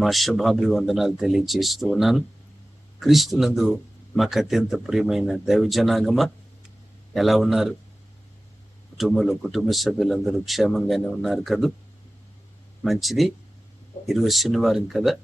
మా శుభాభివందనాలు తెలియజేస్తూ ఉన్నాను. క్రీస్తునందు మాకు అత్యంత ప్రియమైన దైవజనాగమ ఎలా ఉన్నారు? కుటుంబంలో కుటుంబ సభ్యులందరూ క్షేమంగానే ఉన్నారు కదూ? మంచిది. ఈరోజు శనివారం కదా.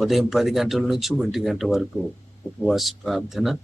ఉదయం పది గంటల నుంచి ఒంటి గంట వరకు ఉపవాస ప్రార్థన.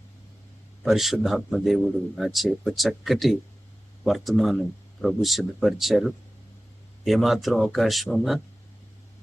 పరిశుద్ధాత్మ దేవుడు నా చేప చక్కటి వర్తమానం ప్రభు సిద్ధపరిచారు. ఏమాత్రం అవకాశం ఉన్నా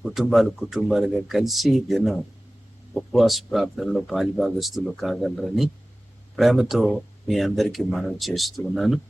కుటుంబాలు కుటుంబాలుగా కలిసి దినం ఉపవాస ప్రార్థనలో పాలిభాగస్తులు కాగలరని ప్రేమతో మీ అందరికీ మనవి చేస్తూ ఉన్నాను.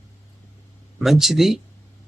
మంచిది.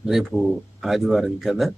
రేపు ఆదివారం కదా.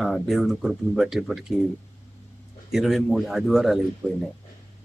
ఆ దేవుని కృపను బట్టేపటికి ఇరవై మూడు ఆదివారాలు అయిపోయినాయి.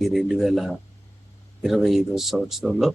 ఈ రెండు వేల ఇరవై ఐదో సంవత్సరంలో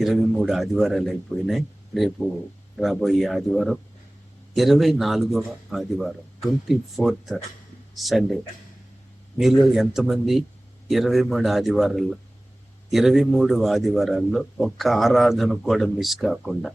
ఇరవై మూడు ఆదివారాలు అయిపోయినాయి. రేపు రాబోయే ఆదివారం ఇరవై నాలుగవ ఆదివారం ట్వంటీ ఫోర్త్ సండే. మీలో ఎంతమంది ఇరవై మూడు ఆదివారాల్లో ఇరవై మూడు ఆదివారాల్లో ఒక్క ఆరాధన కూడా మిస్ కాకుండా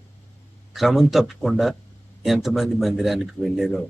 క్రమం తప్పకుండా ఎంతమంది మందిరానికి వెళ్ళారో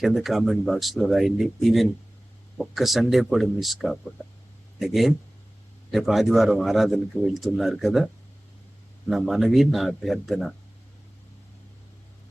కింద కామెంట్ బాక్స్లో రాయండి. ఈవెన్ ఒక్క సండే కూడా మిస్ కాకుండా. అగైన్ రేపు ఆదివారం ఆరాధనకు వెళ్తున్నారు కదా నా మనవి నా అభ్యర్థన.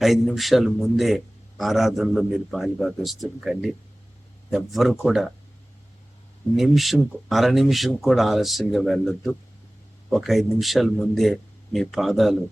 ఐదు నిమిషాల ముందే ఆరాధనలో మీరు పాలిభాగస్తులు కండి ఎవ్వరు కూడా నిమిషం అర నిమిషం కూడా ఆలస్యంగా వెళ్ళొద్దు. ఒక ఐదు నిమిషాల ముందే మీ పాదాలు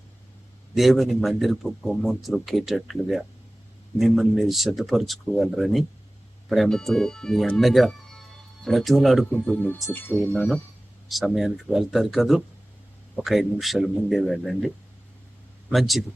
దేవుని మందిరపు కొమ్మం త్రొక్కేటట్లుగా మిమ్మల్ని మీరు సిద్ధపరచుకోగలరని ప్రేమతో మీ అన్నగా బ్రతిమలాడుకుంటూ మీకు చెప్తూ ఉన్నాను. సమయానికి వెళ్తారు కదూ? ఒక ఐదు నిమిషాల ముందే వెళ్ళండి. మంచిది.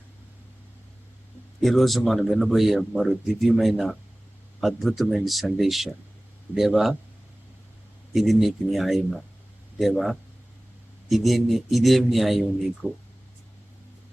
ఈరోజు మనం వినబోయే మరో దివ్యమైన అద్భుతమైన సందేశం. దేవా ఇది నీకు న్యాయమా? దేవా ఇదే ఇదేం న్యాయం నీకు?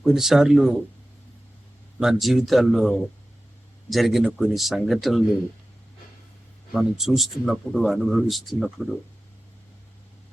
కొన్నిసార్లు మన జీవితాల్లో జరిగిన కొన్ని సంఘటనలు మనం చూస్తున్నప్పుడు అనుభవిస్తున్నప్పుడు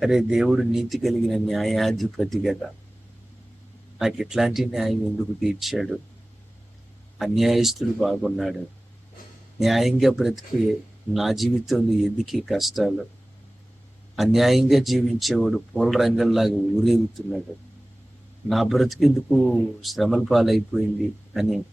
అరే దేవుడు నీతి కలిగిన న్యాయాధిపతి కదా. నాకు ఇట్లాంటి న్యాయం ఎందుకు తీర్చాడు? అన్యాయస్తుడు బాగున్నాడు. న్యాయంగా బ్రతికే నా జీవితంలో ఎందుకు కష్టాలు? అన్యాయంగా జీవించేవాడు పూల రంగంలాగా ఊరేగుతున్నాడు. నా బ్రతికెందుకు శ్రమల పాలైపోయింది అని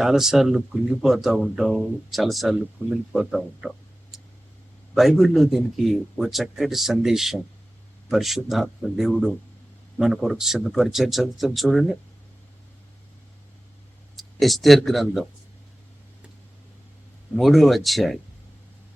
చాలాసార్లు కుంగిపోతూ ఉంటావు చాలాసార్లు కుమిలిపోతూ ఉంటాం బైబిల్లో దీనికి ఓ చక్కటి సందేశం. పరిశుద్ధాత్మ దేవుడు మన కొరకు సిద్ధపరిచే చదువుతాం చూడండి. ఎస్తేర్ గ్రంథం. మూడో అధ్యాయం.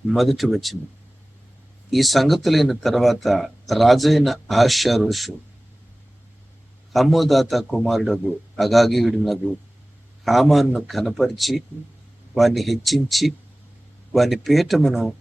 మొదటి వచనం. ఈ సంగతులైన తర్వాత రాజైన ఆశారోషు హమ్మోదాత కుమారుడగు అగాగియుడినగు హామాన్ను కనపరిచి వాణ్ణి హెచ్చించి వాని పీఠమును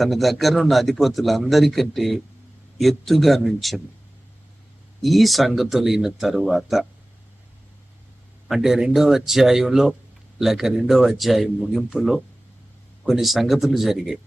తన దగ్గరున్న అధిపతులందరికంటే ఎత్తుగా నుంచను. ఈ సంగతులైన తరువాత అంటే రెండవ అధ్యాయంలో లేక రెండవ అధ్యాయం ముగింపులో కొన్ని సంగతులు జరిగాయి.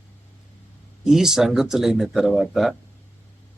ఈ సంగతులైన తర్వాత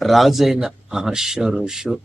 రాజైన అహశ్వరోషు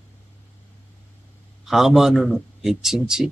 హామానును హెచ్చించి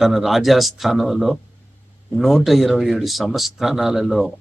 తన రాజాస్థానంలో నూట ఇరవై ఏడు సంస్థానాలలో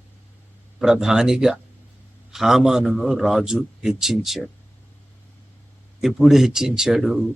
ప్రధానిగా హామానును రాజు హెచ్చించాడు. ఎప్పుడు హెచ్చించాడు?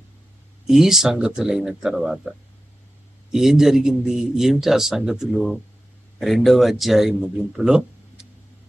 ఈ సంగతులైన తర్వాత. ఏం జరిగింది? ఏమిటి ఆ సంగతులు? రెండవ అధ్యాయం ముగింపులో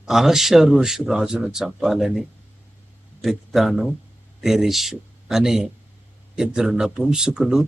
అహషరోషు రాజును చంపాలని బిక్తాను తెరేషు అనే ఇద్దరు నపుంసుకులు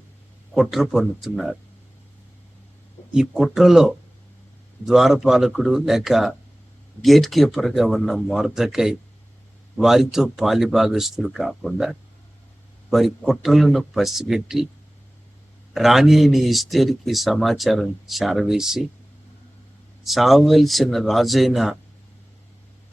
కుట్ర పన్నుతున్నారు ఈ కుట్రలో ద్వారపాలకుడు లేక గేట్ కీపర్గా ఉన్న మార్దకై వారితో పాలిభాగస్తులు కాకుండా వారి కుట్రలను పసిగట్టి రాణి ఇస్తేరికి సమాచారం చేరవేసి చావవలసిన రాజైన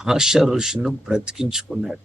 ఆశరుషును బ్రతికించుకున్నాడు.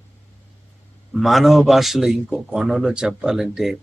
మానవ భాషలో ఇంకో కోణంలో చెప్పాలంటే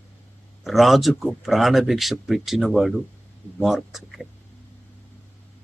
రాజుకు ప్రాణభిక్ష పెట్టినవాడు మార్తకే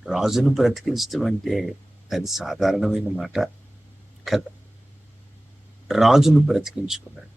రాజును బ్రతికించడం అంటే అది సాధారణమైన మాట కదా. రాజును బ్రతికించుకున్నాడు.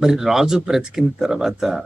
మరి రాజు బ్రతికిన తర్వాత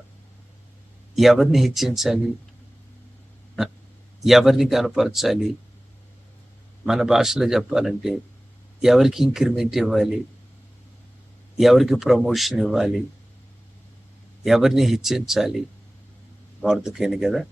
ఎవరిని హెచ్చించాలి? ఎవరిని కనపరచాలి? మన భాషలో చెప్పాలంటే ఎవరికి ఇంక్రిమెంట్ ఇవ్వాలి? ఎవరికి ప్రమోషన్ ఇవ్వాలి? ఎవరిని హెచ్చించాలి? వార్తకైన కదా?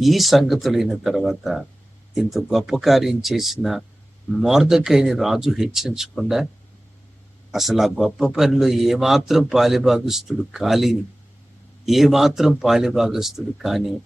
ఈ సంగతులైన తర్వాత ఇంత గొప్ప కార్యం చేసిన మోర్దకైని రాజు హెచ్చించకుండా అసలు ఆ గొప్ప పనిలో ఏమాత్రం పాలిభాగస్తుడు కాలిని ఏమాత్రం పాలిభాగస్తుడు కానీ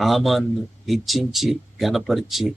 హామాన్ను హెచ్చించి గణపరిచి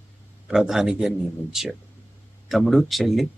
ప్రధానిగా నియమించాడు. తమ్ముడు చెల్లి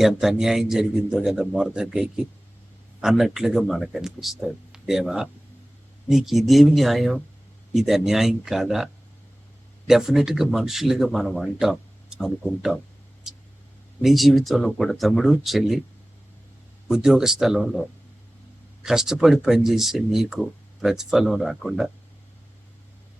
ఎంత అన్యాయం జరిగిందో కదా మోర్దకైకి అన్నట్లుగా మనకు అనిపిస్తుంది దేవా నీకు ఇదేమి న్యాయం ఇది అన్యాయం కాదా? డెఫినెట్గా మనుషులుగా మనం అంటాం అనుకుంటాం. నీ జీవితంలో కూడా తమ్ముడు చెల్లి ఉద్యోగ స్థలంలో కష్టపడి పనిచేసే నీకు ప్రతిఫలం రాకుండా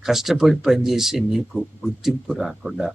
కష్టపడి పనిచేసే నీకు గుర్తింపు రాకుండా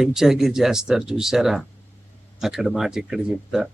చెంచాగిరి చేస్తారు చూసారా? అక్కడ మాట ఇక్కడ చెప్తా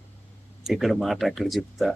ఇక్కడ మాట అక్కడ చెప్తా.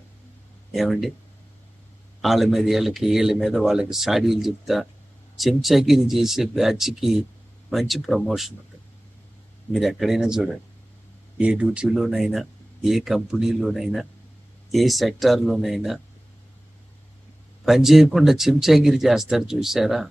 ఏమండి? వాళ్ళ మీద వీళ్ళకి వీళ్ళ మీద వాళ్ళకి సాడీలు చెప్తా. చెంచాగిరి చేసే బ్యాచ్కి మంచి ప్రమోషన్ ఉంటుంది. మీరు ఎక్కడైనా చూడండి. ఏ డ్యూటీలోనైనా ఏ కంపెనీలోనైనా ఏ సెక్టార్లోనైనా పని చేయకుండా చెంచాగిరి చేస్తారు చూసారా?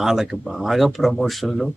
వాళ్ళకి బాగా ప్రమోషన్లు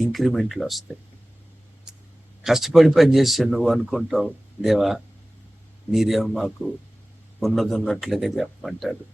ఇంక్రిమెంట్లు వస్తాయి. కష్టపడి పని చేసి నువ్వు అనుకుంటావు దేవా మీరేమో మాకు ఉన్నది ఉన్నట్లుగా చెప్పమంటారు.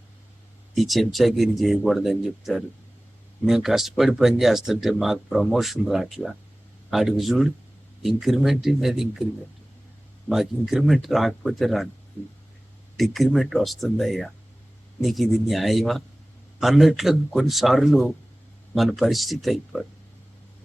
ఈ చెంచాగిరి చేయకూడదని చెప్తారు. మేము కష్టపడి పని చేస్తుంటే మాకు ప్రమోషన్ రాట్లా? ఆడికి చూడు ఇంక్రిమెంట్ మీద ఇంక్రిమెంట్. మాకు ఇంక్రిమెంట్ రాకపోతే రాను డిక్రిమెంట్ వస్తుందయ్యా. నీకు ఇది న్యాయమా? అన్నట్లు కొన్నిసార్లు మన పరిస్థితి అయిపోయింది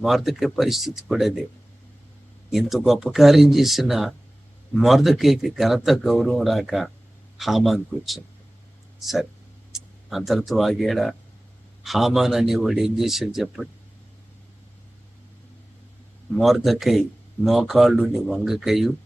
మార్దకే పరిస్థితి కూడా అదే ఇంత గొప్ప కార్యం చేసిన మార్దకేకి ఘనత గౌరవం రాక హామాన్కి వచ్చింది. సరే అంతటితో ఆగేడా హామాన్ అనేవాడు ఏం చేశాడు చెప్పండి? మోర్దకై మోకాళ్ళుని వంగకయు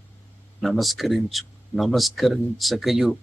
నమస్కరించు. నమస్కరించకయు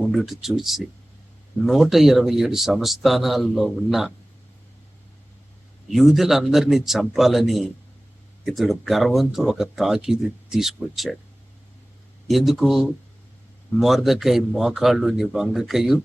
ఉండుట చూసి నూట ఇరవై ఏడు సంస్థానాల్లో ఉన్న యూదులందరినీ చంపాలని ఇతడు గర్వంతో ఒక తాకీదు తీసుకొచ్చాడు. ఎందుకు? మోర్దకై మోకాళ్ళుని వంగకయు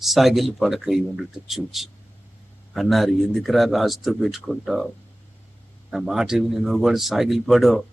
సాగిలి పడకై ఉండుట చూచి. అన్నారు ఎందుకురా రాజుతో పెట్టుకుంటావు? నా మాట విని నువ్వు కూడా సాగిలిపడో.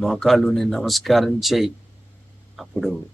మోకాళ్ళుని నమస్కారం చేయి. అప్పుడు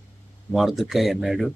మార్దుకాయ్ అన్నాడు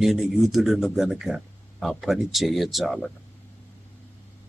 నేను యూదుడును గనుక ఆ పని చేయజాలను.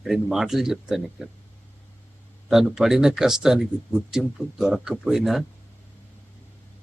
రెండు మాటలు చెప్తాను ఇక్కడ. తను పడిన కష్టానికి గుర్తింపు దొరక్కపోయినా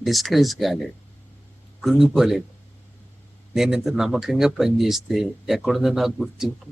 డిస్కరేజ్ కాలేడు కృంగిపోలేడు నేను ఇంత నమ్మకంగా పనిచేస్తే ఎక్కడుందో నాకు గుర్తింపు?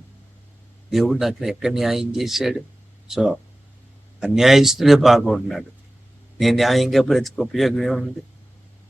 దేవుడు నాకు ఎక్కడ న్యాయం చేశాడు? సో అన్యాయస్తుడే బాగుంటున్నాడు నేను న్యాయంగా బ్రతికి ఉపయోగం ఏముంది?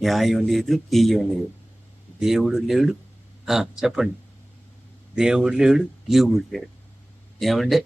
న్యాయం లేదు గీయం లేదు. దేవుడు లేడు. ఆ చెప్పండి. దేవుడు లేడు గీవుడు లేడు. ఏమంటే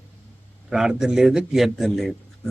ప్రార్థన లేదు గీర్థం లేదు.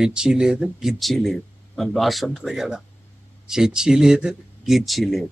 చర్చి లేదు గిర్చి లేదు. మన భాష ఉంటుంది కదా. చర్చి లేదు గిర్చి లేదు.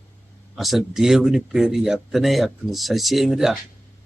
అసలు దేవుని పేరు ఎత్తనే ఎత్తను. ససేమిరా?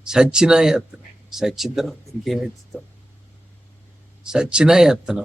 సచ్చినా ఎత్తను. సచ్చిన తర్వాత ఇంకేమెత్తుతాం సచ్చినా ఎత్తనం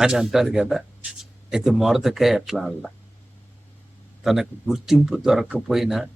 అని అంటారు కదా. అయితే మొరతకాయ ఎట్లా అల్లా? తనకు గుర్తింపు దొరకపోయినా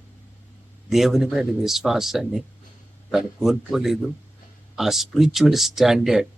దేవుని మీద విశ్వాసాన్ని తను కోల్పోలేదు. ఆ స్పిరిచువల్ స్టాండర్డ్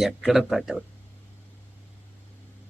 ఎక్కడ తగ్గదు.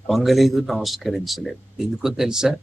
పొంగలేదు నమస్కరించలేదు. ఎందుకో తెలుసా?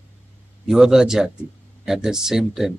యోధా జాతి అట్ ద సేమ్ టైం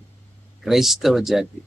క్రైస్తవ జాతి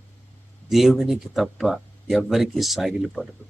దేవునికి తప్ప ఎవ్వరికి సాగిలిపడదు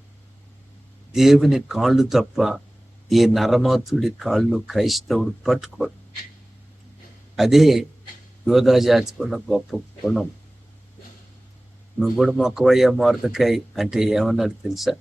దేవుని కాళ్ళు తప్ప ఏ నరమాతుడి కాళ్ళు క్రైస్తవుడు పట్టుకోడు. అదే యోధా జాతికి గొప్ప గుణం. నువ్వు కూడా మొక్కవయ్యా మోరదకాయ అంటే ఏమన్నాడు తెలుసా?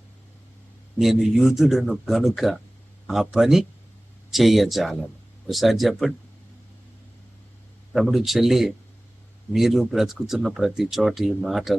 నేను యూతుడును గనుక ఆ పని చేయజాలను. ఒకసారి చెప్పండి. తమ్ముడు చెల్లి మీరు బ్రతుకుతున్న ప్రతి చోట ఈ మాట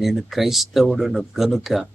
నేను క్రైస్తవుడును గనుక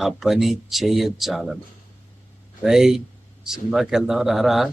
ఆ పని చేయజాలను. రై సినిమాకి వెళ్దాం రారా?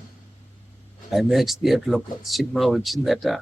ఐమాక్స్ థియేటర్లో కొత్త సినిమా వచ్చిందట.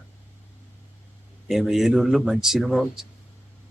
ఏమి ఏలూరులో మంచి సినిమా వచ్చింది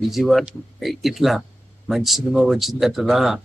విజయవాడ ఇట్లా మంచి సినిమా వచ్చిందట రా.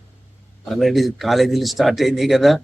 ఆల్రెడీ కాలేజీలు స్టార్ట్ అయింది కదా.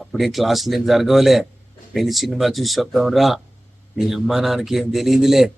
అప్పుడే క్లాసులు ఏం జరగవలే. వెళ్ళి సినిమా చూసి వద్దాం రా. మీ అమ్మా నాన్నకి ఏం తెలియదులే.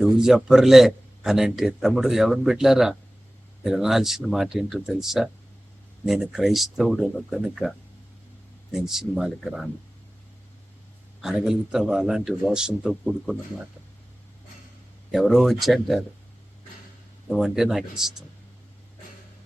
ఎవరు చెప్పరులే అని అంటే తమ్ముడు ఎవరిని పెట్టారా? మీరు అనాల్సిన మాట ఏంటో తెలుసా? నేను క్రైస్తవుడు కనుక నేను సినిమాలకు రాను. అనగలుగుతావా? అలాంటి రోషంతో కూడుకున్న మాట ఎవరో వచ్చి అంటారు నువ్వంటే నాకు ఇష్టం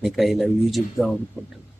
నీకు ఐ లవ్ యూ చెప్దాం అనుకుంటున్నా.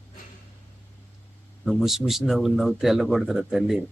నువ్వు ముసిముసి నవ్వులు నవ్వుతూ వెళ్ళకూడదురా తల్లి.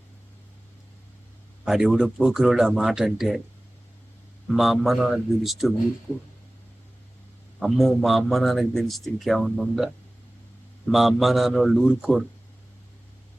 ఆడెవడో పోకురోడు ఆ మాట అంటే మా అమ్మ నాన్నకు పిలిస్తే ఊరుకో. అమ్మో మా అమ్మ నాన్నకు తెలిస్తే ఇంకేమన్నా ఉందా? మా అమ్మ నాన్న వాళ్ళు ఊరుకోరు.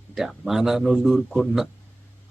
అంటే అమ్మా నాన్న వాళ్ళు ఊరుకున్నా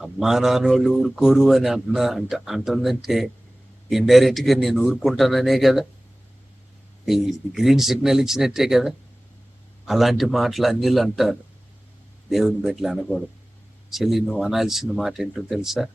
అమ్మా నాన్నోళ్ళు ఊరుకోరు అని అంటున్నా అంట అంటుందంటే ఇండైరెక్ట్గా నేను ఊరుకుంటాననే కదా. ఈ గ్రీన్ సిగ్నల్ ఇచ్చినట్టే కదా. అలాంటి మాటలు అన్నిలు అంటారు. దేవుని బిడ్డలు అనకూడదు. చెల్లి నువ్వు అనాల్సిన మాట ఏంటో తెలుసా?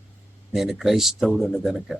నేను క్రైస్తవుడు గనక.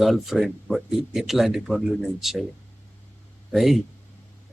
గర్ల్ ఫ్రెండ్ ఇట్లాంటి పనులు నేను చేయ రై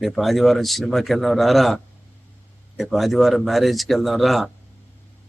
రేపు ఆదివారం సినిమాకి వెళ్దాం రారా. రేపు ఆదివారం మ్యారేజ్కి వెళ్దాం రా.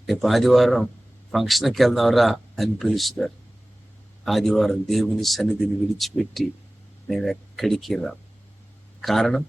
రేపు ఆదివారం ఫంక్షన్కి వెళ్దాం రా అని పిలుస్తారు. ఆదివారం దేవుని సన్నిధిని విడిచిపెట్టి మేము ఎక్కడికి రాం కారణం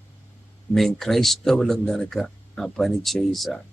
మేం క్రైస్తవులం గనక ఆ పని చేయి సార్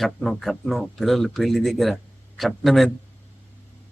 కట్నం కట్నం పిల్లల పెళ్ళి దగ్గర కట్నమే.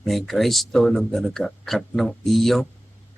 మేము క్రైస్తవులం గనుక కట్నం ఇయ్యం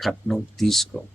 కట్నం తీసుకోం.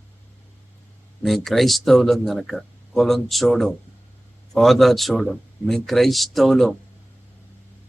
మేము క్రైస్తవులం గనక కులం చూడం హోదా చూడం మేము క్రైస్తవులం.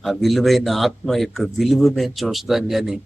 ఆ విలువైన ఆత్మ యొక్క విలువ మేము చూస్తాం కానీ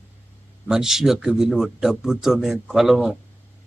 మనిషి యొక్క విలువ డబ్బుతో మేము కొలవం.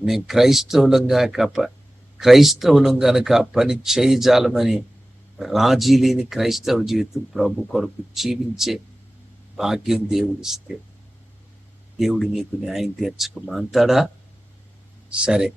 మేము క్రైస్తవులంగా కప క్రైస్తవులం గనక పని చేయజాలమని రాజీ లేని క్రైస్తవ జీవితం ప్రభు కొరకు జీవించే భాగ్యం దేవుడిస్తే దేవుడు నీకు న్యాయం తీర్చుకోమంటాడా సరే.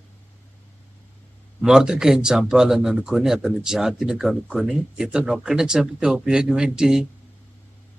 మొరతకాయని చంపాలని అనుకొని అతని జాతిని కనుక్కొని ఇతను ఒక్కడే చంపితే ఉపయోగం ఏంటి?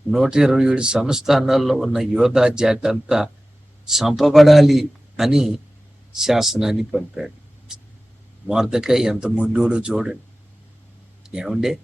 నూట ఇరవై ఏడు సంస్థానాల్లో ఉన్న యోధా జాతి అంతా చంపబడాలి అని శాసనాన్ని పంపాడు. మొరతకాయ ఎంత ముందుడో చూడండి. ఏమండే?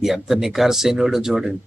ఎంత నికారసైనడో చూడండి.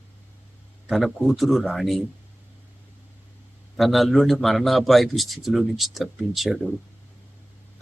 తన కూతురు రాణి తన అల్లుడిని మరణాపాయపు స్థితిలో నుంచి తప్పించాడు.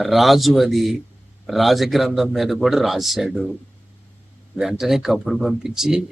రాజు అది రాజగ్రంథం మీద కూడా రాశాడు. వెంటనే కబురు పంపించి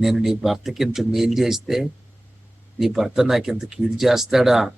నేను నీ భర్తకి ఇంత మేలు చేస్తే నీ భర్త నాకు ఇంత కీడు చేస్తాడా?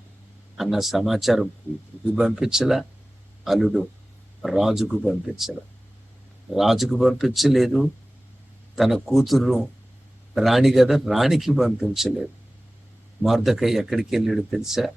అన్న సమాచారం ఇది పంపించలా. అల్లుడు రాజుకు పంపించలా. రాజుకు పంపించలేదు. తన కూతురు రాణి కదా రాణికి పంపించలేదు. మార్దకై ఎక్కడికి వెళ్ళాడు తెలుసా?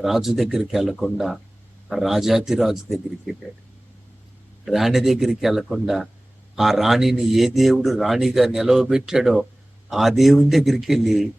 రాజు దగ్గరికి వెళ్ళకుండా రాజాతిరాజు దగ్గరికి వెళ్ళాడు. రాణి దగ్గరికి వెళ్ళకుండా ఆ రాణిని ఏ దేవుడు రాణిగా నిలవబెట్టాడో ఆ దేవుని దగ్గరికి వెళ్ళి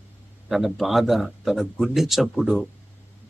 తన బాధ తన గుండె చప్పుడు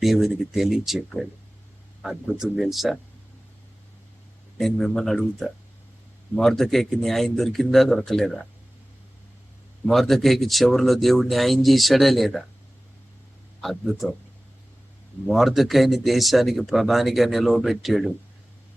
దేవునికి తెలియచెప్పాడు. అద్భుతం తెలుసా? నేను మిమ్మల్ని అడుగుతా మోర్దకేకి న్యాయం దొరికిందా దొరకలేదా? మోర్దకేకి చివరిలో దేవుడు న్యాయం చేశాడా లేదా? అద్భుతం. మోర్దకైని దేశానికి ప్రధానిగా నిలవబెట్టాడు.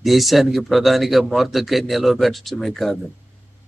దేశానికి ప్రధానిగా మోర్దకై నిలవబెట్టడమే కాదు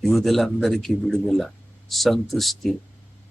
యూదులందరికీ విడుదల సంతుష్టి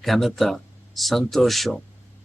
ఘనత సంతోషం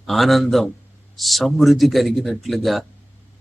ఆనందం సమృద్ధి కలిగినట్లుగా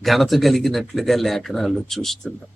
ఘనత కలిగినట్లుగా లేఖనాలు చూస్తున్నాం.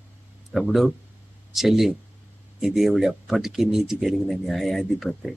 తమ్ముడు చెల్లి ఈ దేవుడు ఎప్పటికీ నీతి కలిగిన న్యాయాధిపతి.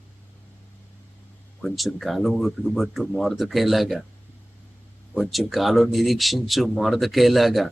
కొంచెం కాలం ఓపికబట్టు మోరదకాయలాగా కొంచెం కాలం నిరీక్షించు మోరదకైలాగా.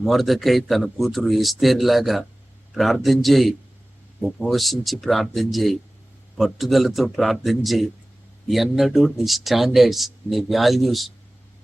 మోరదకై తన కూతురు ఎస్తేరులాగా ప్రార్థన చేయి. ఉపవసించి ప్రార్థన చేయి. పట్టుదలతో ప్రార్థన చేయి. ఎన్నడూ నీ స్టాండర్డ్స్ నీ వాల్యూస్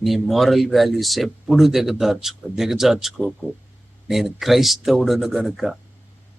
నీ మోరల్ వాల్యూస్ ఎప్పుడూ దిగదార్చుకో దిగజార్చుకోకు. నేను క్రైస్తవుడును గనుక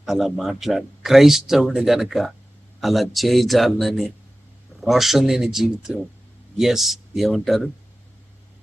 అలా మాట్లాడు క్రైస్తవుని గనుక అలా చేయజాలనని రోషం లేని జీవితం. ఎస్ ఏమంటారు?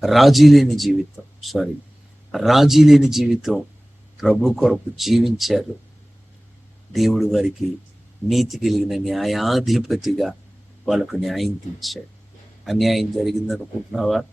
రాజీ లేని జీవితం సారీ రాజీ లేని జీవితం ప్రభు కొరకు జీవించారు. దేవుడు వారికి నీతి కలిగిన న్యాయాధిపతిగా వాళ్ళకు న్యాయం తీర్చాడు. అన్యాయం జరిగింది అనుకుంటున్నావా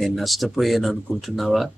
నేను నష్టపోయాను అనుకుంటున్నావా?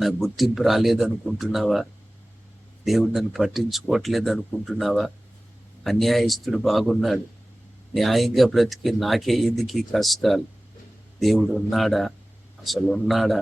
నా గుర్తింపు రాలేదనుకుంటున్నావా? దేవుడు నన్ను పట్టించుకోవట్లేదు అనుకుంటున్నావా అన్యాయస్తుడు బాగున్నాడు. న్యాయంగా బ్రతికి నాకే ఎందుకు ఈ కష్టాలు? దేవుడు ఉన్నాడా అసలు ఉన్నాడా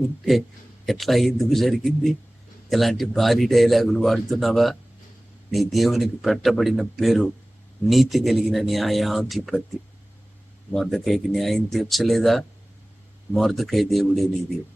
ఉంటే ఎట్లా ఎందుకు జరిగింది? ఇలాంటి భారీ డైలాగులు వాడుతున్నావా? నీ దేవునికి పెట్టబడిన పేరు నీతి కలిగిన న్యాయాధిపతి. మొర్దకైకి న్యాయం తీర్చలేదా? మొర్దకై దేవుడే నీ దేవుడు.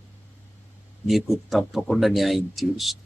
నీకు తప్పకుండా న్యాయం తీరుస్తుంది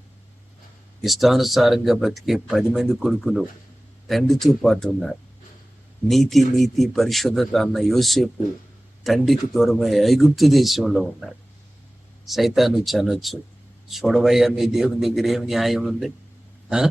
ఇష్టానుసారంగా బతికే పది మంది కొడుకులు తండ్రితో పాటు ఉన్నారు. నీతి నీతి పరిశుద్ధత అన్న యోసేపు తండ్రికి దూరమై ఐగుప్తు దేశంలో ఉన్నాడు. సైతాను చనొచ్చు. చూడవయ్యా మీ దేవుని దగ్గర ఏమి న్యాయం ఉంది? ఆ?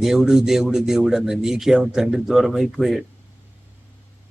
దేవుడు దేవుడు దేవుడు అన్న నీకేమో తండ్రి దూరం అయిపోయాడు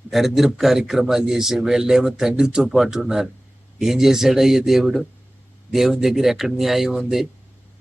దరిద్రపు కార్యక్రమాలు చేసే వీళ్ళేమో తండ్రితో పాటు ఉన్నారు. ఏం చేశాడయ్యా దేవుడు? దేవుని దగ్గర ఎక్కడ న్యాయం ఉంది?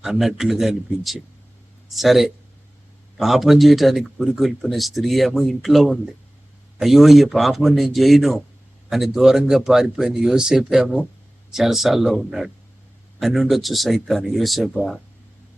అన్నట్లుగా అనిపించింది. సరే పాపం చేయటానికి పురికొల్పిన స్త్రీ ఏమో ఇంట్లో ఉంది. అయ్యో ఈ పాపం నేను చేయను. అని దూరంగా పారిపోయిన యోసేపేమో చెరసాల్లో ఉన్నాడు. అని ఉండొచ్చు సైతాను. యోసేపా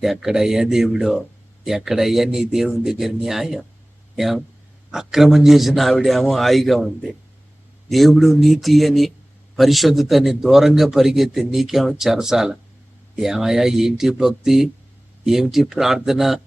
ఎక్కడయ్యా దేవుడో? ఎక్కడయ్యా నీ దేవుని దగ్గర న్యాయం? ఏం? అక్రమం చేసిన ఆవిడేమో హాయిగా ఉంది. దేవుడు నీతి అని పరిశుద్ధతని దూరంగా పరిగెత్తి నీకేమో చెరసాల? ఏమయ్యా ఏంటి భక్తి? ఏమిటి ప్రార్థన?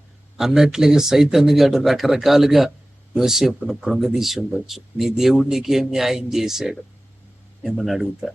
అన్నట్లుగా సైతన్య గాడు రకరకాలుగా యోసేపును కృంగదీసి ఉండొచ్చు. నీ దేవుడు నీకేం న్యాయం చేశాడు? మిమ్మల్ని అడుగుతా?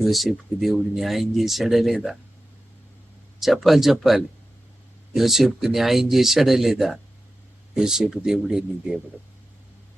యోసేపుకి దేవుడు న్యాయం చేశాడా లేదా? చెప్పాలి చెప్పాలి. యోసేపుకి న్యాయం చేశాడా లేదా? యోసేపు దేవుడే నీ దేవుడు.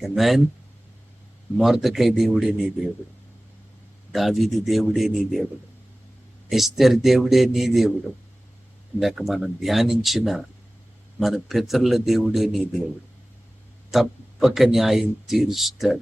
ఎమ్మాన్ మోర్దకై దేవుడే నీ దేవుడు. దావీది దేవుడే నీ దేవుడు. ఎస్తర్ దేవుడే నీ దేవుడు. ఇందాక మనం ధ్యానించిన మన పితరుల దేవుడే నీ దేవుడు. తప్పక న్యాయం తీరుస్తాడు.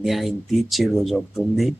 న్యాయం తీర్చే రోజు ఒకటి ఉంది.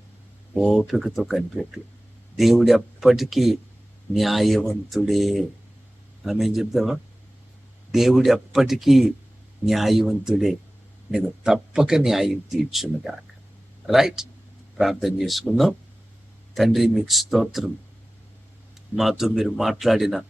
ఓపికతో కనిపెట్టు. దేవుడు ఎప్పటికీ న్యాయవంతుడే. ఆమె చెప్తావా? దేవుడు ఎప్పటికీ న్యాయవంతుడే. నీకు తప్పక న్యాయం తీర్చును కాక రైట్ ప్రార్థన చేసుకుందాం. తండ్రి మీకు స్తోత్రం. మాతో మీరు మాట్లాడిన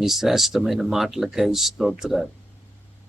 మీ శ్రేష్టమైన మాటలకై స్తోత్రాలు.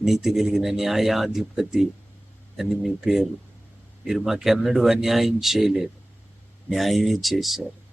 నీతి కలిగిన న్యాయాధిపతి అని మీ పేరు. మీరు మాకెన్నడూ అన్యాయం చేయలేదు. న్యాయమే చేశారు.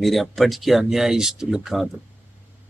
మీరు ఎప్పటికీ అన్యాయస్తులు కాదు.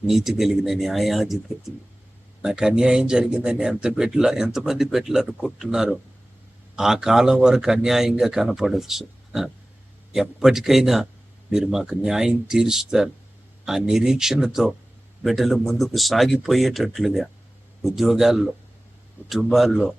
నీతి కలిగిన న్యాయాధిపతి. నాకు అన్యాయం జరిగిందని ఎంత పెట్టల ఎంతమంది పెట్టలు అనుకుంటున్నారో ఆ కాలం వరకు అన్యాయంగా కనపడవచ్చు ఎప్పటికైనా మీరు మాకు న్యాయం తీరుస్తారు. ఆ నిరీక్షణతో బిడ్డలు ముందుకు సాగిపోయేటట్లుగా ఉద్యోగాల్లో కుటుంబాల్లో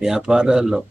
వ్యాపారాల్లో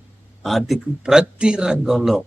ఆర్థిక ప్రతి రంగంలో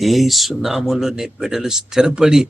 ఏ సునామంలో నీ బిడ్డలు స్థిరపడి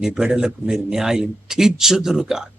నీ బిడ్డలకు మీరు న్యాయం తీర్చుదురు కాక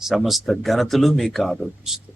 సమస్త ఘనతలు మీకు ఆరోపిస్తూ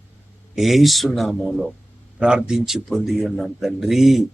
ఏ సునామంలో ప్రార్థించి పొంది ఉన్నాం తండ్రి.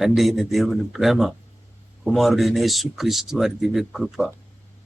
తండ్రి అయిన దేవుని ప్రేమ కుమారుడైన యేసుక్రీస్తు వారి దివ్య కృప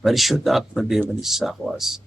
పరిశుద్ధాత్మ దేవుని సహవాసం.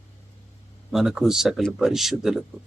మనకు సకల పరిశుద్ధులకు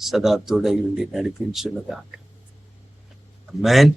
సదా తోడై ఉండి నడిపించునుగాక. మ్యాన్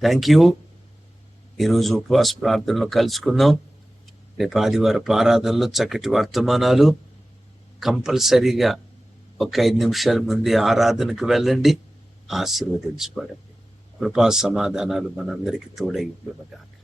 థ్యాంక్ యూ ఈరోజు ఉపవాస ప్రార్థనలో కలుసుకుందాం. రేపు ఆదివారం ఆరాధనలో చక్కటి వర్తమానాలు. కంపల్సరీగా ఒక ఐదు నిమిషాల ముందే ఆరాధనకు వెళ్ళండి. ఆశీర్వదించబడండి. కృపా సమాధానాలు మనందరికీ తోడై ఉండునుగాక.